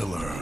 got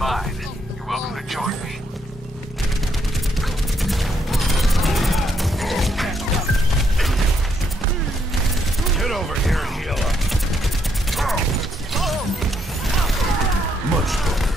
Mine. You're welcome to join me. Get over here and heal up. Much better.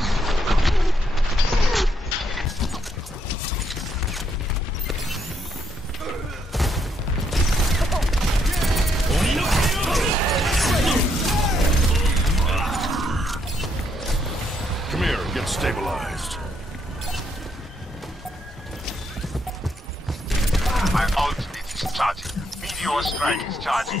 Charging. Meteor strike is charging.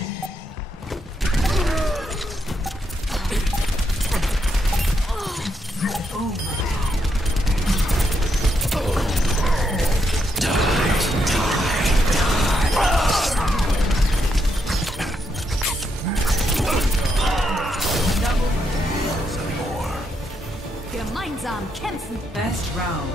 Gemeinsam kämpfen. Best round.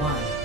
One.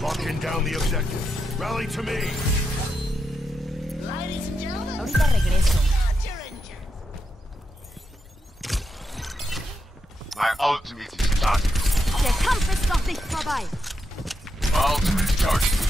Locking down the objective. Rally to me. Ladies and gentlemen. Ahorita regreso. My ultimate is charged. Der Kampf ist noch nicht vorbei. Ultimate charged.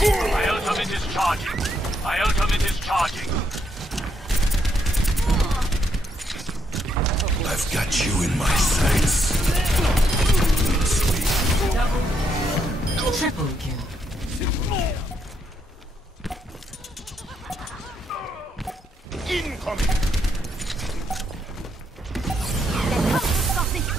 My ultimate is charging. My ultimate is charging.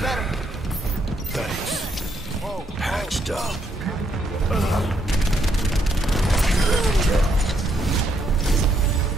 better. Thanks. Hatched Patched up.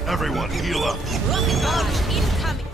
Everyone heal up. Incoming.